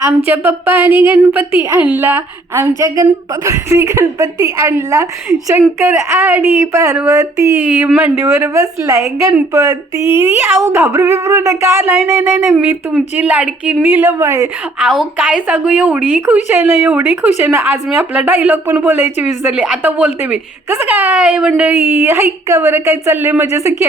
आमच्या पप्पाने गणपती आणला. आमच्या गणपती गणपती आणला. शंकर आणि पार्वती मांडीवर बसलाय. गणपती आहो घाबरू बिबरू नका. नाही नाही नाही नाही. मी तुमची लाडकी नीलम आहे. आहो काय सांगू? एवढी खुश आहे ना एवढी खुश आहे ना. आज मी आपला डायलॉग पण बोलायची विसरले. आता बोलते मी. कसं काय मंडळी? हाईक का बरं? काय चाललंय? माझ्या सख्या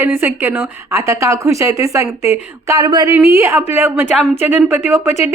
आणि सख्यानं? आता का खुश आहे ते सांगते. कारभारीनी आपल्या म्हणजे आमच्या गणपती बाप्पाच्या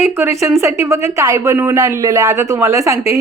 डेकोरेशनसाठी बघा काय बनवून आणलेलं आहे. आता तुम्हाला सांगते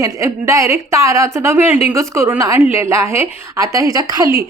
डायरेक्ट ताराचं ना वेल्डिंगच करून आणलेलं आहे. आता ह्याच्या खाली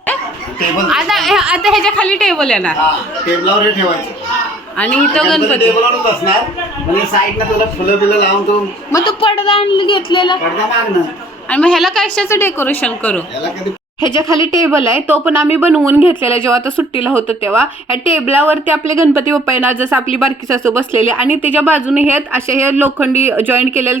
आता आता ह्याच्या खाली टेबल येणार. हा टेबलावर हे ठेवायचं. आणि इथं गणपती टेबलवरच बसणार. म्हणजे साईडला तुला फुलं बिलं लावून तू मग तो पडदा आणून घेतलेला. पडदा मागणं. आणि मग ह्याला कशाचं डेकोरेशन करू? याला कधी ह्याच्या खाली टेबल आहे. तो पण आम्ही बनवून घेतलेला जेव्हा आता सुट्टीला होतो तेव्हा. ह्या टेबलावरती आपले गणपती बाप्पा जसं आपली बारकी सासू बसलेली आणि त्याच्या बाजूने हे असे हे लोखंडी जॉईंट केलेले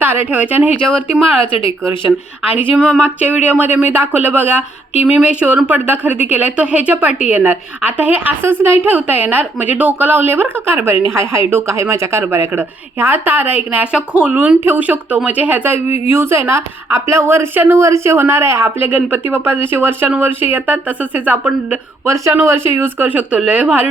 तारा ठेवायचे आणि ह्याच्यावरती माळाचं डेकोरेशन आणि जे मागच्या व्हिडिओमध्ये मी दाखवलं बघा की मी मेशोवरून पडदा खरेदी केलाय तो ह्याच्या पाठी येणार. आता हे असंच नाही ठेवता येणार म्हणजे डोकं लावले बरं का कारभारीने. हाय हाय डोकं आहे माझ्या कारभाऱ्याकडं ह्या तारा एक नाही अशा खोलून ठेवू शकतो. म्हणजे ह्याचा यूज आहे ना आपल्या वर्षानुवर्ष होणार आहे. आपले गणपती बाप्पा जसे वर्षानुवर्षे येतात तसंच हेच आपण वर्षानुवर्षे यूज करू शकतो. लय भारी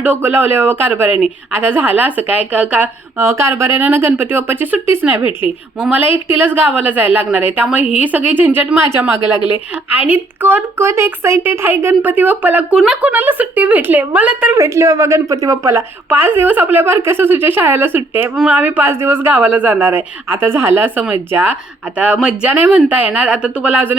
डोकं लावले बाबा कारभाऱ्याने. आता झालं असं काय का का- कारभाऱ्यानं ना गणपती बाप्पाची सुट्टीच नाही भेटली. मग मला एकटीलाच गावाला जायला लागणार आहे. त्यामुळे ही सगळी झंझट माझ्या मागे लागले. आणि कोण कोण एक्साइटेड आहे गणपती बाप्पाला? कुणा कुणाला सुट्टी भेटले? मला तर भेटली बाबा गणपती बाप्पाला. पाच दिवस आपल्या बारक्या सुसूच्या शाळेला सुट्टी आहे मग आम्ही पाच दिवस गावाला जाणार आहे. आता झालं असं मज्जा. आता मज्जा नाही म्हणता येणार. आता तुम्हाला अजून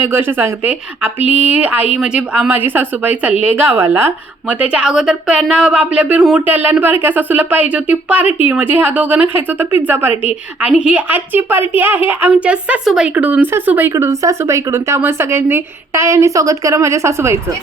एक गोष्ट सांगते. आपली आई म्हणजे आ- माझी सासूबाई चालली गावाला. मग त्याच्या अगोदर त्यांना आपल्या बिरमुट्याला आणि बारक्या सासूला पाहिजे होती पार्टी. म्हणजे ह्या दोघांना खायचं होतं पिझ्झा पार्टी. आणि ही आजची पार्टी आहे आमच्या सासूबाईकडून सासूबाईकडून सासूबाईकडून. त्यामुळे सगळ्यांनी टाळ्यांनी स्वागत करा माझ्या सासूबाईचं.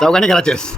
चौघांनी करा चेस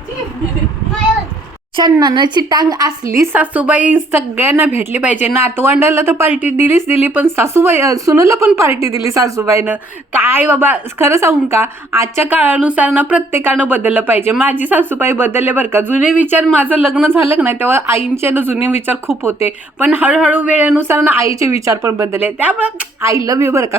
चन्नानाची टांग असली सासूबाई सगळ्यांना भेटली पाहिजे. नातवंडाला तर पार्टी दिलीच दिली पण सासूबाई सुनूला पण पार्टी दिली सासूबाईनं. काय बाबा खरं सांगू का? आजच्या काळानुसार ना प्रत्येकानं बदललं पाहिजे. माझी सासूबाई बदलले बरं का. जुने विचार माझं लग्न झालं का नाही तेव्हा आईंचे ना जुने विचार खूप होते. पण हळूहळू वेळेनुसार ना आईचे विचार पण बदलले. त्यामुळे आई लव यू बरं का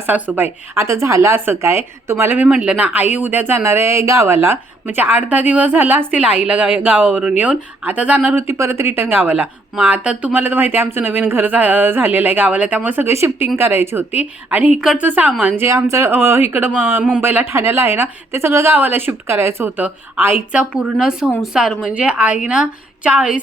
सासूबाई. आता झालं असं काय? तुम्हाला मी म्हटलं ना आई उद्या जाणार आहे गावाला. म्हणजे आठ दहा दिवस झाला असतील आईला गावावरून येऊन. आता जाणार होती परत रिटर्न गावाला. मग आता तुम्हाला तर माहिती आहे आमचं नवीन घर झा झालेलं आहे गावाला त्यामुळे सगळी शिफ्टिंग करायची होती. आणि इकडचं सामान जे आमचं इकडं मुंबईला ठाण्याला आहे ना ते सगळं गावाला शिफ्ट करायचं होतं. आईचा पूर्ण संसार म्हणजे आई ना चाळीस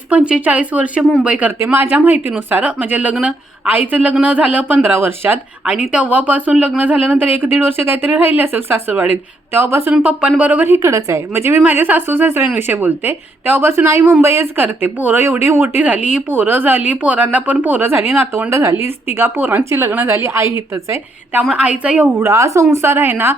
पंचेचाळीस वर्ष मुंबई करते. माझ्या माहितीनुसार म्हणजे लग्न आईचं लग्न झालं पंधरा वर्षात आणि तेव्हापासून लग्न झाल्यानंतर एक दीड वर्ष काहीतरी राहिले असेल सासूरवाडीत तेव्हापासून पप्पांबरोबर इकडंच आहे. म्हणजे मी माझ्या सासू सासऱ्यांविषयी बोलते. तेव्हापासून आई मुंबईच करते. पोरं एवढी मोठी झाली पोरं झाली पोरांना पण पोरं झाली नातवंड झाली तिघा पोरांची लग्न झाली आई हितच आहे. त्यामुळे आईचा एवढा संसार आहे ना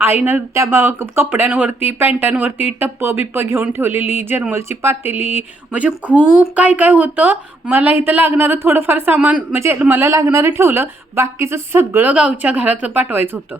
आईनं त्या ब- कपड्यांवरती पॅन्टांवरती टप्प बिप्प घेऊन ठेवलेली जर्मलची पातेली म्हणजे म्हणजे खूप काय काय होतं मला इथं लागणारं थोडंफार सामान म्हणजे मला लागणारं ठेवलं बाकीचं सगळं गावच्या घराचं पाठवायचं होतं.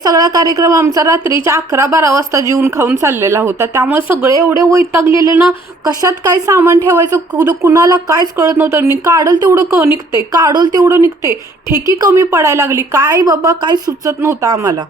सगळा कार्यक्रम आमचा रात्रीच्या अकरा बारा वाजता जेवून खाऊन चाललेला होता. त्यामुळे सगळे एवढे वैतागलेले ना कशात काय सामान ठेवायचं कुणाला कायच कळत नव्हतं. नि काढल तेवढं क निघते काढल तेवढं निघते ठेकी कमी पडायला लागली. काय बाबा काय सुचत नव्हतं आम्हाला.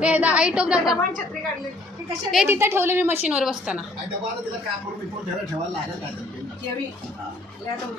ते आई टोप ते तिथं ठेवले मी मशीनवर बसताना.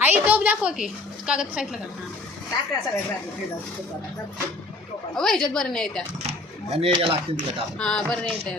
आई टोप दाखव की. कागद साईडला अहो ह्याच्यात बरं नाही त्या हा बरं नाही त्या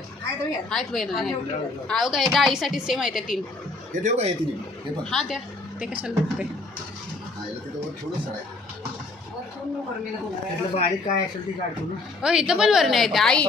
आहेत बरं हा काय डाळीसाठी सेम आहे त्या तीन. हे देऊ का हे तिने हे पण. हा द्या. ते कशाला बघते बारीक काय असेल ती काढतो ना. हो इथं पण त्या आई.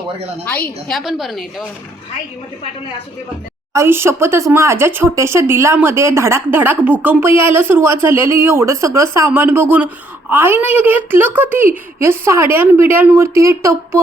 आई ह्या पण बरं नाही त्या आहे की मग ते पाठवले असू दे बघ. आई शपथच. माझ्या छोट्याशा दिलामध्ये धडाक धडाक भूकंप यायला सुरुवात झालेली. एवढं सगळं सामान बघून आईनं हे घेतलं कधी? हे साड्यान बिड्यांवरती हे टप्प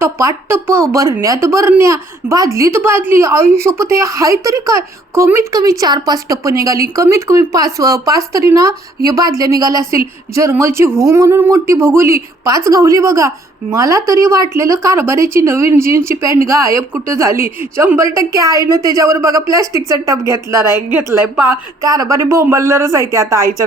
टपाट टप्प बरण्यात बरण्या बादलीत बादली. आई शपथ हे हाय तरी काय? कमीत कमी चार पाच टप्प निघाली. कमीत कमी पाच पाच तरी ना हे बादल्या निघाल्या असतील. जर्मलची हू म्हणून मोठी भगोली. पाच गावली बघा. मला तरी वाटलेलं कारभारीची नवीन जीन्सची पॅन्ट गायब कुठं झाली? शंभर टक्के आईनं त्याच्यावर बघा प्लॅस्टिकचा टप घेतला आहे घेतलाय. पा कारभारी बोंबलणारच आहे ते आता आईच्या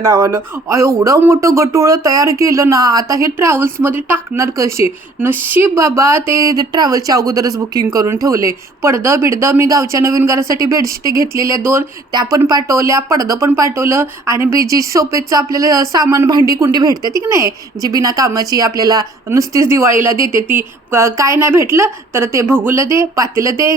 नावानं. एवढं मोठं गटोळं तयार केलं ना आता हे ट्रॅव्हल्समध्ये टाकणार कसे? नशीब बाबा ते ट्रॅव्हलच्या अगोदरच बुकिंग करून ठेवले. पडदं बिडदं मी गावच्या नवीन घरासाठी बेडशीट घेतलेल्या दोन त्या पण पाठवल्या पडदं पण पाठवलं आणि बेजी सोपेचं आपल्याला सामान भांडी कुंडी भेटते ती की नाही? जी बिना कामाची आपल्याला नुसतीच दिवाळीला देते ती. काय नाही भेटलं तर ते भगुलं दे पातेलं दे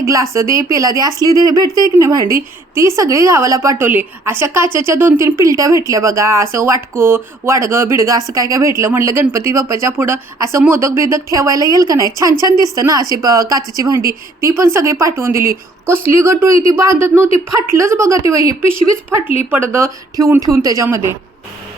ग्लास दे पेला दे असली दे भेटते की नाही भांडी? ती सगळी गावाला पाठवली. अशा काचेच्या दोन तीन पिलट्या भेटल्या बघा. असं वाटको वाडगं बिडगं असं काय काय भेटलं म्हणलं गणपती बाप्पाच्या पुढं असं मोदक बिदक ठेवायला येईल का नाही? छान छान दिसतं ना अशी काचेची भांडी. ती पण सगळी पाठवून दिली. कसली गटोळी ती बांधत नव्हती. फाटलंच बघा ती ही पिशवीच फाटली पडदं ठेवून ठेवून त्याच्यामध्ये.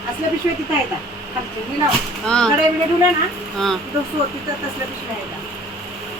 असल्या पिशव्या तिथं आहेत.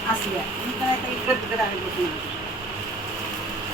असल्या.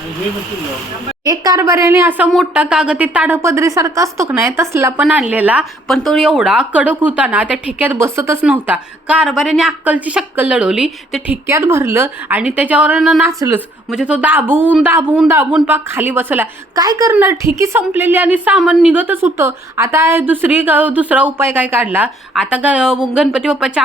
Ninguém vai te एक कारभाऱ्याने असा मोठा कागद ते ताडपदरीसारखा असतो का नाही तसला पण आणलेला. पण तो एवढा कडक होता ना त्या ठिक्यात बसतच नव्हता. कारभाऱ्याने अक्कलची शक्कल लढवली ते ठिक्यात भरलं आणि त्याच्यावर नाचलंच. म्हणजे तो दाबून दाबून दाबून पाक खाली बसवला काय करणार? ठिकी संपलेली आणि सामान निघतच होतं. आता दुसरी ग- दुसरा उपाय काय काढला? आता ग- गणपती बाप्पाच्या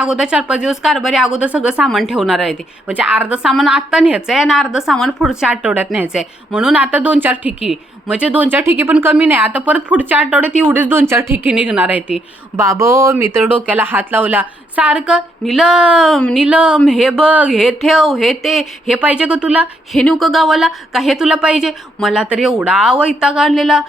अगोदर चार पाच दिवस कारभारी अगोदर सगळं सामान ठेवणार आहे ते. म्हणजे अर्धं सामान आत्ता न्यायचं आहे आणि अर्धं सामान पुढच्या आठवड्यात न्यायचं आहे म्हणून आता दोन चार ठिकी. म्हणजे दोन चार ठिकी पण कमी नाही. आता परत पुढच्या आठवड्यात एवढीच दोन चार ठिकी निघणार आहे ती. बाबो मी तर डोक्याला हात लावला. सारखं निलम निलम हे बघ हे ठेव हे ते. हे पाहिजे का तुला? हे नेऊ का गावाला का हे तुला पाहिजे? मला तर एवढा वैताग आणलेला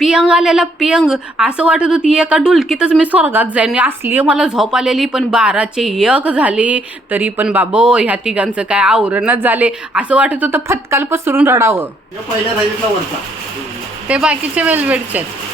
पियंग आलेला पियंग. असं वाटत होती एका डुलकीतच मी स्वर्गात जाईन. असली मला झोप आलेली पण बाराचे एक झाले. तरी पण बाबो ह्या तिघांचं काय आवरणच झाले. असं वाटत होतं फतकाल पसरून रडावं. हे ते बाकीचे वेलवेटचे आहेत.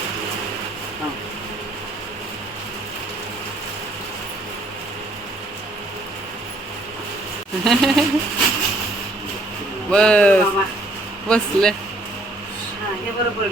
बस. बसले. हा हे बरोबर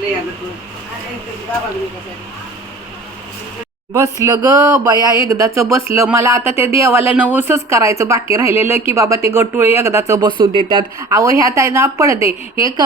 Ah, lo बसलं ग बया एकदाचं बसलं. मला आता ते देवाला नवसच करायचं बाकी राहिलेलं की बाबा ते गटुळे एकदाचं बसू देतात. अहो ह्यात आहे ना पडदे. हे क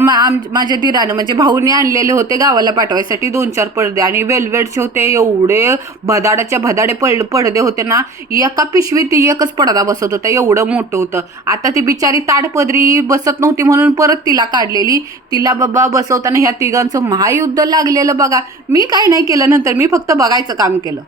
मा- माझ्या दिरानं म्हणजे भाऊने आणलेले होते गावाला पाठवायसाठी दोन चार पडदे. आणि वेलवेटचे होते एवढे भदाडाच्या भदाडे पड पडदे होते ना एका पिशवीत एकच पडदा बसत होता एवढं मोठं होतं. आता ती बिचारी ताडपदरी बसत नव्हती म्हणून परत तिला काढलेली. तिला बाबा बसवताना ह्या तिघांचं महायुद्ध लागलेलं बघा. मी काय नाही केलं नंतर मी फक्त बघायचं काम केलं.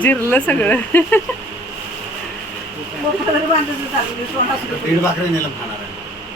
जिरलं सगळं. आहे.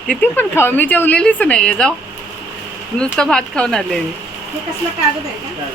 किती पण खाऊ मी जेवलेलीच नाही जाऊ. नुसतं भात खाऊन आले मी. हे कसलं कागद आहे का.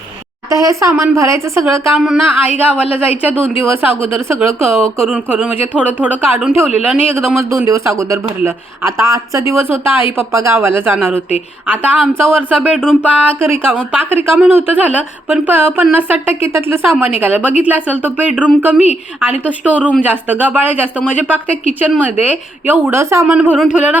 आता हे सामान भरायचं सगळं काम ना आई गावाला जायच्या दोन दिवस अगोदर सगळं क करून करून म्हणजे थोडं थोडं काढून ठेवलेलं आणि एकदमच दोन दिवस अगोदर भरलं. आता आजचा दिवस होता आई पप्पा गावाला जाणार होते. आता आमचा वरचा बेडरूम पाक रिकाम पाक रिकामं नव्हतं झालं पण प पन्नास साठ टक्के त्यातलं सामान निघालं. बघितलं असेल तो बेडरूम कमी आणि तो स्टोर रूम जास्त गबाळे जास्त. म्हणजे पाक त्या किचनमध्ये एवढं सामान भरून ठेवलं ना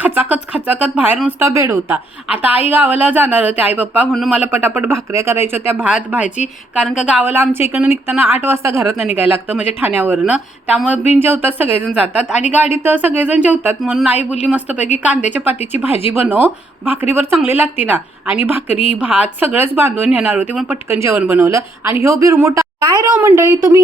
खचाखच खचाखत बाहेर नुसता बेड होता. आता आई गावाला जाणार होते. आई पप्पा म्हणून मला पटापट भाकऱ्या करायच्या होत्या भात भाजी कारण का गावाला आमच्या इकडनं निघताना आठ वाजता घरातनं निघायला लागतं म्हणजे ठाण्यावरनं. त्यामुळे बिन जेवतात सगळेजण जातात. आणि गाडीत सगळेजण जेवतात म्हणून आई बोलली मस्तपैकी कांद्याच्या पातीची भाजी बनव. भाकरीवर चांगली लागते ना. आणि भाकरी भात सगळंच बांधून नेणार होते पण पटकन जेवण बनवलं. आणि ह्यो बिरमुटा काय राव मंडळी तुम्ही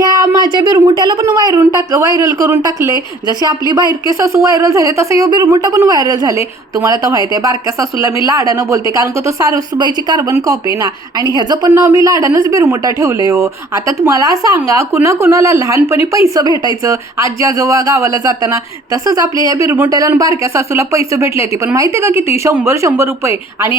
ह्या माझ्या बिरमुट्याला पण व्हायरून टाक व्हायरल करून टाकले. जशी आपली बाहेरके सासू व्हायरल झाले तसं हे बिरमुटा पण व्हायरल झाले. तुम्हाला तर माहिती आहे बारक्या सासूला मी लाडानं बोलते कारण का तो सारसूबाईची कार्बन कॉपी आहे ना. आणि ह्याचं पण नाव मी लाडानंच बिरमुटा ठेवलंय हो. आता तुम्हाला सांगा कुणा कुणाला लहानपणी पैसे भेटायचं? आजी आजोबा गावाला जाताना. तसंच आपल्या या बिरमुट्याला आणि बारक्या सासूला पैसे भेटले ती पण माहिती आहे का किती? शंभर शंभर रुपये. आणि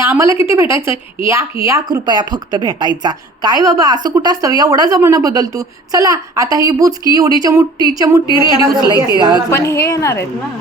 आम्हाला किती भेटायचं? याक याक रुपया फक्त भेटायचा. काय बाबा असं कुठं असतं? एवढा जमा म्हणा बदल तू. चला आता ही बुचकी एवढीच्या मुठीच्या मुठी रेडी उचलायची पण हे येणार आहेत ना.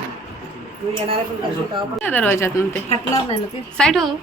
दरवाजातून ते. हटणार नाही ना ते. साईड. हो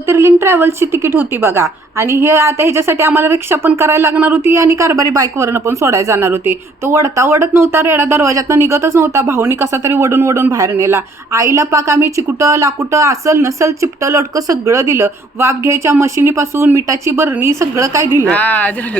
ज्योतिर्लिंग ट्रॅव्हल्सची तिकीट होती बघा. आणि हे आता ह्याच्यासाठी आम्हाला रिक्षा पण करायला लागणार होती आणि कारभारी बाईकवरनं पण सोडायला जाणार होती. तो वडता वडत नव्हता रेडा दरवाजातनं निघतच नव्हता. भाऊनी कसा तरी वडून वडून बाहेर नेला. आईला पाक आम्ही चिकुटं लाकुटं असल नसल चिपटं लटकं सगळं दिलं. वाफ घ्यायच्या मशिनीपासून मिठाची बरणी सगळं काय दिलं.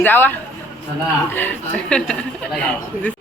जावा.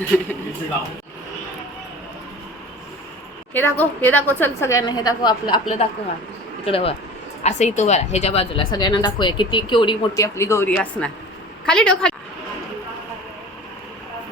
हे दाखव हे दाखव चल सगळ्यांना हे दाखव आपलं आपलं दाखव. इकडं वा असं इथं बरा ह्याच्या बाजूला. सगळ्यांना दाखवूया किती केवढी मोठी आपली गौरी असणार. खाली ठेव खाली.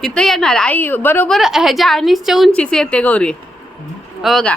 तिथं येणार. आई बरोबर ह्याच्या आणीसच्या उंचीच येते गौरी. हो का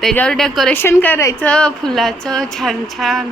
त्याच्यावर डेकोरेशन करायचं फुलाचं छान छान.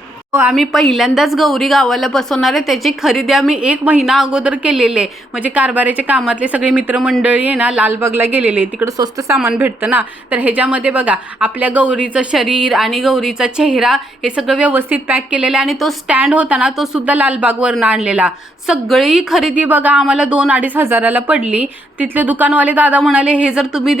हो, आम्ही पहिल्यांदाच गौरी गावाला बसवणार आहे. त्याची खरेदी आम्ही एक महिना अगोदर केलेली आहे. म्हणजे कारभाराच्या कामातले सगळे मित्रमंडळी आहे ना लालबागला गेलेले तिकडं स्वस्त सामान भेटतं ना. तर ह्याच्यामध्ये बघा आपल्या गौरीचं शरीर आणि गौरीचा चेहरा हे सगळं व्यवस्थित पॅक केलेलं आहे. आणि तो स्टँड होता ना तो सुद्धा लालबागवरनं आणलेला. सगळी खरेदी बघा आम्हाला दोन अडीच हजाराला पडली. तिथले दुकानवाले दादा म्हणाले हे जर तुम्ही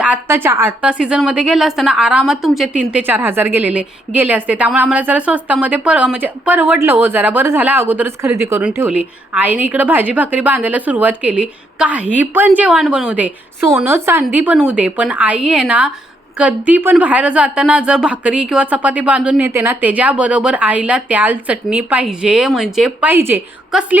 आत्ताच्या आत्ता सीझनमध्ये गेलं असतं ना आरामात तुमचे तीन ते चार हजार गेलेले गेले असते. त्यामुळे आम्हाला जरा स्वस्तामध्ये पर म्हणजे म्हणजे परवडलं हो जरा. बरं झालं अगोदरच खरेदी करून ठेवली. आईने इकडं भाजी भाकरी बांधायला सुरुवात केली. काही पण जेवण बनवू दे. सोनं चांदी बनवू दे. पण आई आहे ना कधी पण बाहेर जाताना जर भाकरी किंवा चपाती बांधून नेते ना त्याच्याबरोबर आईला त्याल चटणी पाहिजे म्हणजे पाहिजे. कसली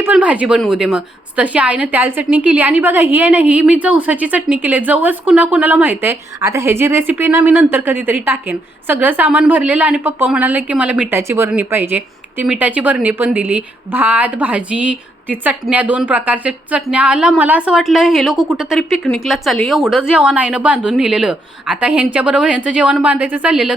पण भाजी बनवू दे मग. तशी आईनं त्याल चटणी केली आणि बघा ही आहे ना ही मी जवसाची चटणी केली. आहे. जवस कुणा कुणाला माहीत आहे? आता ह्याची रेसिपी ना मी नंतर कधीतरी टाकेन. सगळं सामान भरलेलं आणि पप्पा म्हणाले की मला मिठाची बरणी पाहिजे. ती मिठाची बरणी पण दिली. भात भाजी ती चटण्या दोन प्रकारच्या चटण्या आला मला असं वाटलं हे लोक कुठंतरी पिकनिकला चालले. एवढं जेवण आईनं बांधून नेलेलं. आता ह्यांच्याबरोबर ह्यांचं जेवण बांधायचं चाललेलं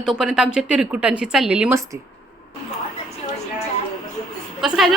तोपर्यंत आमच्या तिरकुटांची चाललेली मस्ती. कसं काय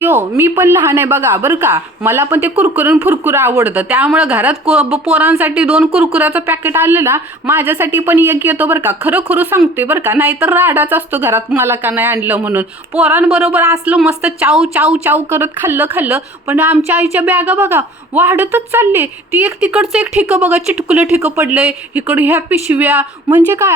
हो मी पण लहान आहे बघा बरं का? मला पण ते कुरकुरून फुरकुरं आवडतं. त्यामुळं घरात को पोरांसाठी दोन कुरकुऱ्याचं पॅकेट आलं ना माझ्यासाठी पण एक येतो बरं का? खरं खरं सांगते बरं का? नाहीतर राडाच असतो घरात मला का नाही आणलं म्हणून. पोरांबरोबर असलं मस्त चाव चाव चाव करत खाल्लं खाल्लं पण आमच्या आईच्या बॅगा बघा वाढतच चालले. ती एक तिकडचं एक ठिकं बघा चिटकुलं ठिकं पडलंय. इकडं ह्या पिशव्या. म्हणजे काय?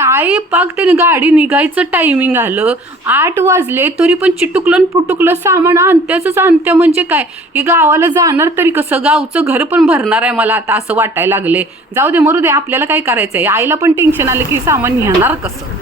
आई पाक त्याने गाडी निघायचं टायमिंग आलं. आठ वाजले तरी पण चिटुकलं फुटुकलं सामान आणत्याच अंत्य म्हणजे काय? हे गावाला जाणार तरी कसं? गावचं घर पण भरणार आहे मला आता असं वाटायला लागले जाऊ दे मरू दे आपल्याला काय करायचं आहे आईला पण टेन्शन आलं की सामान नेणार कसं?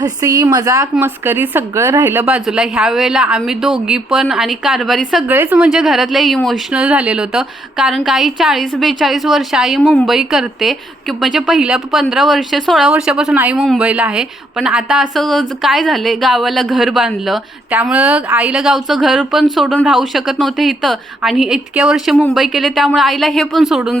हसी मजाक मस्करी सगळं राहिलं बाजूला. ह्या वेळेला आम्ही दोघी पण आणि कारभारी सगळेच म्हणजे घरातले इमोशनल झालेलं होतं. कारण काही चाळीस बेचाळीस वर्ष आई मुंबई करते. की म्हणजे पहिल्या पंधरा वर्ष सोळा वर्षापासून आई मुंबईला आहे. पण आता असं काय झालं गावाला घर बांधलं. त्यामुळं आईला गावचं घर पण सोडून राहू शकत नव्हते इथं. आणि इतक्या वर्ष मुंबई केले त्यामुळे आईला हे पण सोडून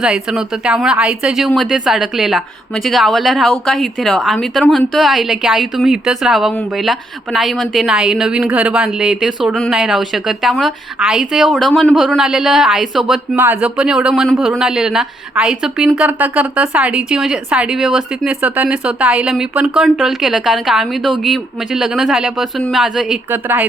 जायचं नव्हतं. त्यामुळे आईचा जीव मध्येच अडकलेला. म्हणजे गावाला राहू का इथे राहू? आम्ही तर म्हणतोय आईला की आई तुम्ही इथंच राहावा मुंबईला. पण आई म्हणते नाही नवीन घर बांधले ते सोडून नाही राहू शकत. त्यामुळं आईचं एवढं मन भरून आलेलं आईसोबत माझं पण एवढं मन भरून आलेलं ना आईचं पिन करता करता साडीची म्हणजे साडी व्यवस्थित नेसवता नेसवता आईला मी पण कंट्रोल केलं. कारण का आम्ही दोघी म्हणजे लग्न झाल्यापासून माझं एकत्र आहे.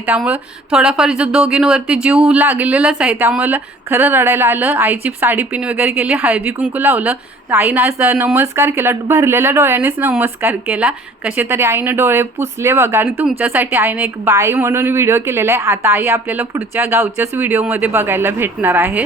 त्यामुळं थोडाफार जो दोघींवरती जीव लागलेलाच आहे. त्यामुळं खरं रडायला आलं आईची साडी पिन वगैरे केली हळदी कुंकू लावलं. आईनं आज नमस्कार केला भरलेल्या डोळ्यानेच नमस्कार केला. कसे तरी आईनं डोळे पुसले बघा आणि तुमच्यासाठी आईने एक बाई म्हणून व्हिडिओ केलेला आहे. आता आई आपल्याला पुढच्या गावच्याच व्हिडिओमध्ये बघायला भेटणार आहे.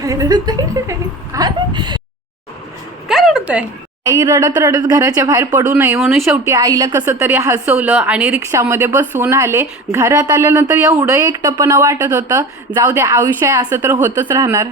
काय रडतंय आई रडत रडत घराच्या बाहेर पडू नये म्हणून शेवटी आईला कसं तरी हसवलं आणि रिक्षामध्ये बसवून आले. घरात आल्यानंतर एवढं एकटपणं वाटत होतं. जाऊ दे आयुष्य आहे असं तर होतच राहणार.